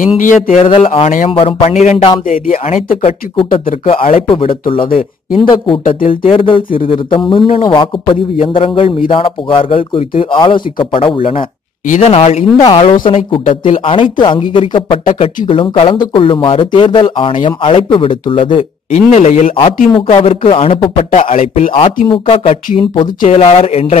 இந்திய தேர்தல் ஆணையம் வரும் பன்னிரெண்டாம் தேதி அனைத்து கட்சி கூட்டத்திற்கு அழைப்பு விடுத்துள்ளது. இந்த கூட்டத்தில் தேர்தல் சீர்திருத்தம் மின்னணு வாக்குப்பதிவு இயந்திரங்கள் மீதான புகார்கள் குறித்து ஆலோசிக்கப்பட உள்ளன. இதனால் இந்த ஆலோசனை கூட்டத்தில் அனைத்து அங்கீகரிக்கப்பட்ட கட்சிகளும் கலந்து கொள்ளுமாறு தேர்தல் ஆணையம் அழைப்பு விடுத்துள்ளது. இந்நிலையில் அதிமுகவிற்கு அனுப்பப்பட்ட அழைப்பில் அதிமுக கட்சியின் பொதுச் செயலாளர் என்ற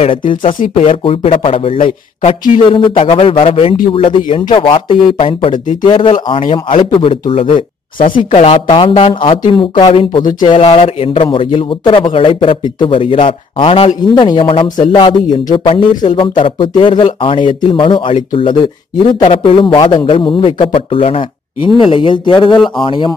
இடத்தில் சசி பெயர் குறிப்பிடப்படவில்லை. கட்சியிலிருந்து தகவல் வர வேண்டியுள்ளது என்ற வார்த்தையை பயன்படுத்தி தேர்தல் ஆணையம் அழைப்பு விடுத்துள்ளது. சசிகலா தான் தான் அதிமுகவின் பொதுச் செயலாளர் என்ற முறையில் உத்தரவுகளை பிறப்பித்து வருகிறார். ஆனால் இந்த நியமனம் செல்லாது என்று பன்னீர்செல்வம் தரப்பு தேர்தல் ஆணையத்தில் மனு அளித்துள்ளது. இரு தரப்பிலும் வாதங்கள் முன்வைக்கப்பட்டுள்ளன. இந்நிலையில் தேர்தல் ஆணையம்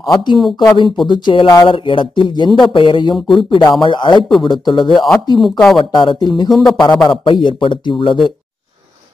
அதிமுகவின் பொதுச் செயலாளர் இடத்தில் எந்த பெயரையும் குறிப்பிடாமல் அழைப்பு விடுத்துள்ளது. அதிமுக வட்டாரத்தில் மிகுந்த பரபரப்பை ஏற்படுத்தியுள்ளது.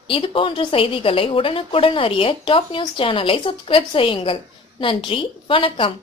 இது போன்ற செய்திகளை உடனுக்குடன் அறிய டாப் நியூஸ் சேனலை சப்ஸ்கிரைப் செய்யுங்கள். நன்றி வணக்கம்.